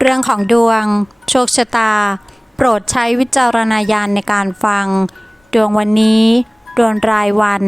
เรื่องของดวง โชคชะตา โปรดใช้วิจารณญาณในการฟัง ดวงวันนี้ ดวงรายวัน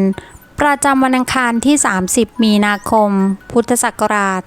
ประจำวันอังคารที่ 30 มีนาคม พุทธศักราช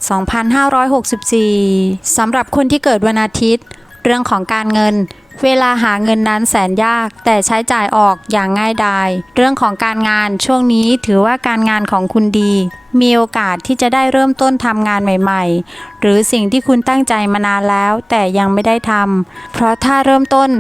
2564 สำหรับคนที่เกิดวันอาทิตย์ เรื่องของการเงิน เวลาหาเงินนั้นแสนยาก แต่ใช้จ่ายออกอย่างง่ายดาย เรื่องของการงานช่วงนี้ถือว่าการงานของคุณดี มีโอกาสที่จะได้เริ่มต้นทำงานใหม่ ๆ หรือสิ่งที่คุณตั้งใจมานานแล้ว แต่ยังไม่ได้ทำเพราะถ้าเริ่มต้น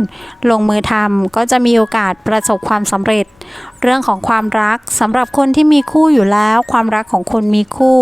ลงมือทำก็จะมีโอกาสประสบความสำเร็จ เรื่องของความรักสำหรับคนที่มีคู่อยู่แล้ว ความรักของคนมีคู่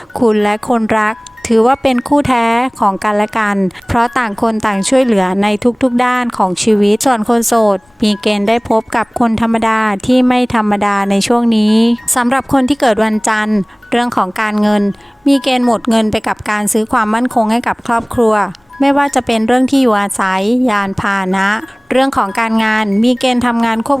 คุณและคนรัก ถือว่าเป็นคู่แท้ของกันและกัน เพราะต่างคนต่างช่วยเหลือในทุกๆด้านของชีวิต ส่วนคนโสด มีเกณฑ์ได้พบกับคนธรรมดาที่ไม่ธรรมดาในช่วงนี้สำหรับคนที่เกิดวันจันทร์ เรื่องของการเงิน มีเกณฑ์หมดเงินไปกับการซื้อความมั่นคงให้กับครอบครัวไม่ว่าจะเป็นเรื่องที่อยู่อาศัย ยานพาหนะ เรื่องของการงานมีเกณฑ์ทำงานควบ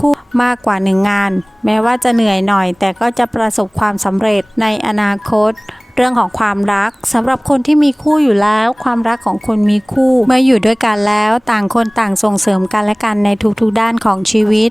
คู่มากกว่าหนึ่งงาน แม้ว่าจะเหนื่อยหน่อย แต่ก็จะประสบความสำเร็จในอนาคต เรื่องของความรักสำหรับคนที่มีคู่อยู่แล้ว ความรักของคนมีคู่เมื่ออยู่ด้วยกันแล้วต่างคนต่างส่งเสริมกันและกันในทุกๆด้านของชีวิต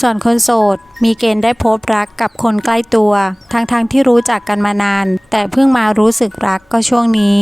ส่วนคนโสดมีเกณฑ์ได้พบรักกับคนใกล้ตัว ทั้งๆทที่รู้จักกันมานาน แต่เพิ่งมารู้สึกรักก็ช่วงนี้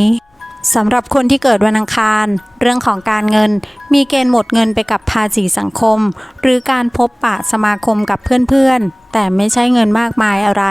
สำหรับคนที่เกิดวันอังคาร เรื่องของการเงิน มีเกณฑ์หมดเงินไปกับภาษีสังคม หรือการพบปะสมาคมกับเพื่อนๆ แต่ไม่ใช่เงินมากมายอะไร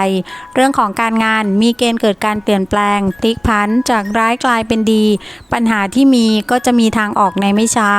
เรื่องของการงานมีเกณฑ์เกิดการเปลี่ยนแปลงพลิกผันจากร้ายกลายเป็นดี ปัญหาที่มีก็จะมีทางออกในไม่ช้า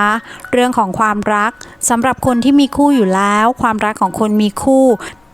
เรื่องของความรักสำหรับคนที่มีคู่อยู่แล้ว ความรักของคนมีคู่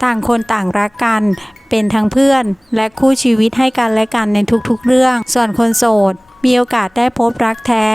ต่างคนต่างรักกันเป็นทั้งเพื่อน และคู่ชีวิตให้กันและกันในทุกๆ เรื่อง ส่วนคนโสด มีโอกาสได้พบรักแท้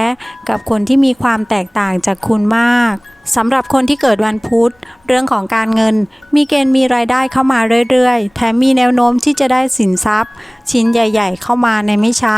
กับคนที่มีความแตกต่างจากคุณมากสำหรับคนที่เกิดวันพุธ เรื่องของการเงิน มีเกณฑ์มีรายได้เข้ามาเรื่อยๆ แถมมีแนวโน้มที่จะได้สินทรัพย์ ชิ้นใหญ่ ๆ เข้ามาในไม่ช้า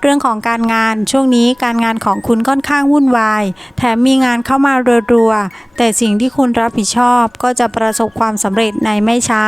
เรื่องของการงานช่วงนี้การงานของคุณค่อนข้างวุ่นวาย แถมมีงานเข้ามารัวๆแต่สิ่งที่คุณรับผิดชอบก็จะประสบความสำเร็จในไม่ช้า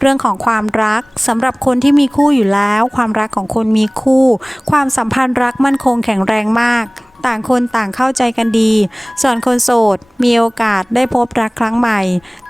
เรื่องของความรักสำหรับคนที่มีคู่อยู่แล้ว ความรักของคนมีคู่ ความสัมพันธ์รักมั่นคงแข็งแรงมาก ต่างคนต่างเข้าใจกันดี ส่วนคนโสดมีโอกาสได้พบรักครั้งใหม่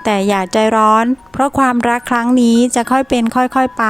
แต่อย่าใจร้อน เพราะความรักครั้งนี้จะค่อยเป็นค่อยๆไป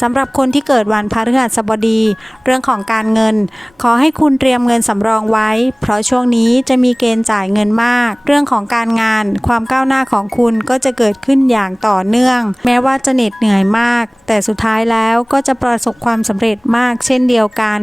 สำหรับคนที่เกิดวันพฤหัสบดี เรื่องของการเงิน ขอให้คุณเตรียมเงินสำรองไว้ เพราะช่วงนี้จะมีเกณฑ์จ่ายเงินมาก เรื่องของการงาน ความก้าวหน้าของคุณก็จะเกิดขึ้นอย่างต่อเนื่อง แม้ว่าจะเหน็ดเหนื่อยมาก แต่สุดท้ายแล้วก็จะประสบความสำเร็จมาก เช่นเดียวกัน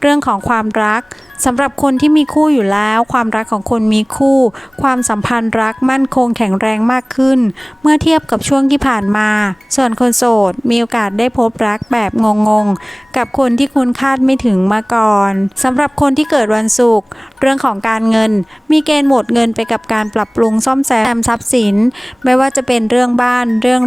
เรื่องของความรัก สำหรับคนที่มีคู่อยู่แล้ว ความรักของคนมีคู่ ความสัมพันธ์รักมั่นคงแข็งแรงมากขึ้น เมื่อเทียบกับช่วงที่ผ่านมา ส่วนคนโสดมีโอกาสได้พบรักแบบงงๆ กับคนที่คุณคาดไม่ถึงมาก่อนสำหรับคนที่เกิดวันศุกร์เรื่องของการเงิน มีเกณฑ์หมดเงินไปกับการปรับปรุงซ่อมแซมทรัพย์สิน ไม่ว่าจะเป็นเรื่องบ้าน เรื่อง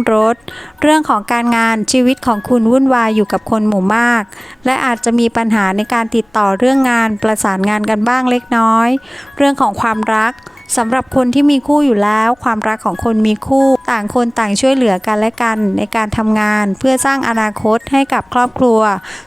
รถ เรื่องของการงานชีวิตของคุณวุ่นวายอยู่กับคนหมู่มาก และอาจจะมีปัญหาในการติดต่อเรื่องงานประสานงานกันบ้างเล็กน้อย เรื่องของความรักสำหรับคนที่มีคู่อยู่แล้ว ความรักของคนมีคู่ ต่างคนต่างช่วยเหลือกันและกัน ในการทำงานเพื่อสร้างอนาคตให้กับครอบครัว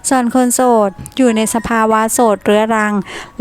ส่วนคนโสด อยู่ในสภาวะโสดเรื้อรัง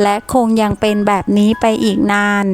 และคงยังเป็นแบบนี้ไปอีกนาน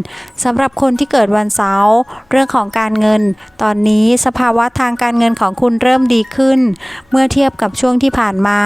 สำหรับคนที่เกิดวันเสาร์เรื่องของการเงิน ตอนนี้สภาวะทางการเงินของคุณเริ่มดีขึ้น เมื่อเทียบกับช่วงที่ผ่านมา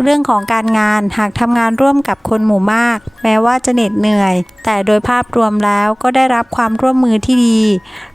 เรื่องของการงานหากทำงานร่วมกับคนหมู่มาก แม้ว่าจะเหน็ดเหนื่อย แต่โดยภาพรวมแล้วก็ได้รับความร่วมมือที่ดี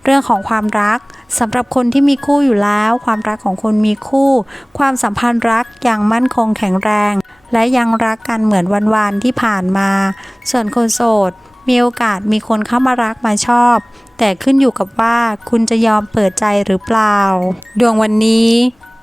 เรื่องของความรักสำหรับคนที่มีคู่อยู่แล้ว ความรักของคนมีคู่ ความสัมพันธ์รักอย่างมั่นคงแข็งแรง และยังรักกันเหมือนวันๆที่ผ่านมา ส่วนคนโสดมีโอกาสมีคนเข้ามารักมาชอบ แต่ขึ้นอยู่กับว่าคุณจะยอมเปิดใจหรือเปล่า ดวงวันนี้